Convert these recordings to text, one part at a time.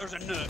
there's a nook.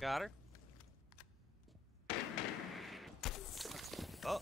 Got her. Oh,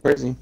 Where is he?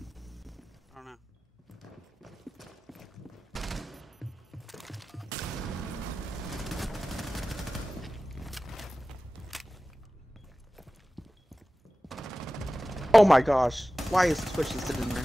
Oh my gosh. Why is Twitchy sitting there?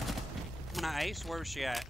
Ace, where was she at?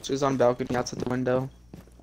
She was on balcony outside the window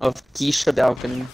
of Geisha balcony.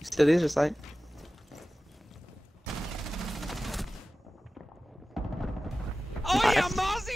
Still is just like Oh Nice. yeah, Mozzie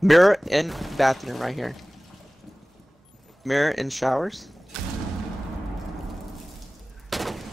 mirror in bathroom right here. Mirror in showers.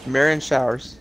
Mirror in showers.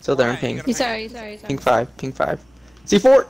Still there in Alright, ping. gotta He's sorry, he's sorry, he's sorry. Ping five. Ping five. C4.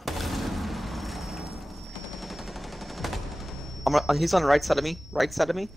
I'm on, he's on the right side of me. Right side of me.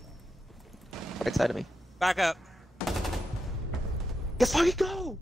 Right side of me. Back up. Let's fucking go!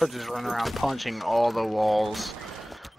Just run around punching all the walls.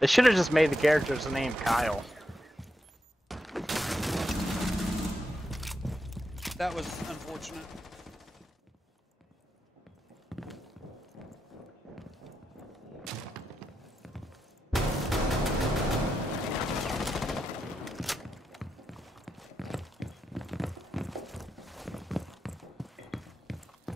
They should have just made the character's name Kyle. That was unfortunate.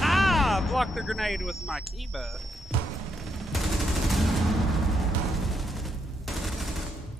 Haha! Blocked the grenade with my Kiba.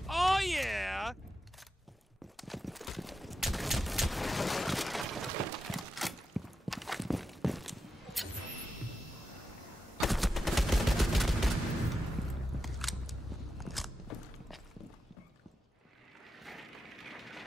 Oh yeah!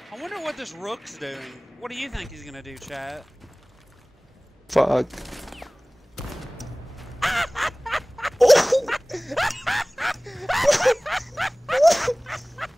I wonder what this rook's doing. What do you think he's gonna do, chat? Fuck. Oh.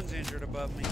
One's injured above me.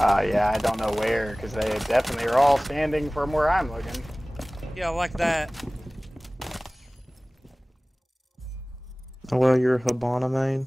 Uh, yeah, I don't know where, because they definitely are all standing from where I'm looking. Yeah, like that. Oh well, you're a Hibana main.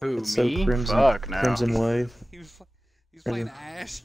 Who, It's so crimson. Fuck, no. Crimson Wave. He was he was playing Crimson- Ash.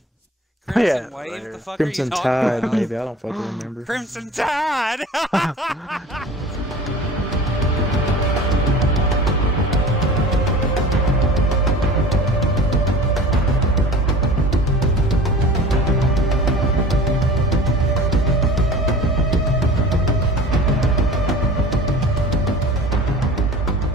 Yeah, Crimson Wave. later. The fuck Crimson are you Tide, maybe. I don't fucking remember. Crimson Tide.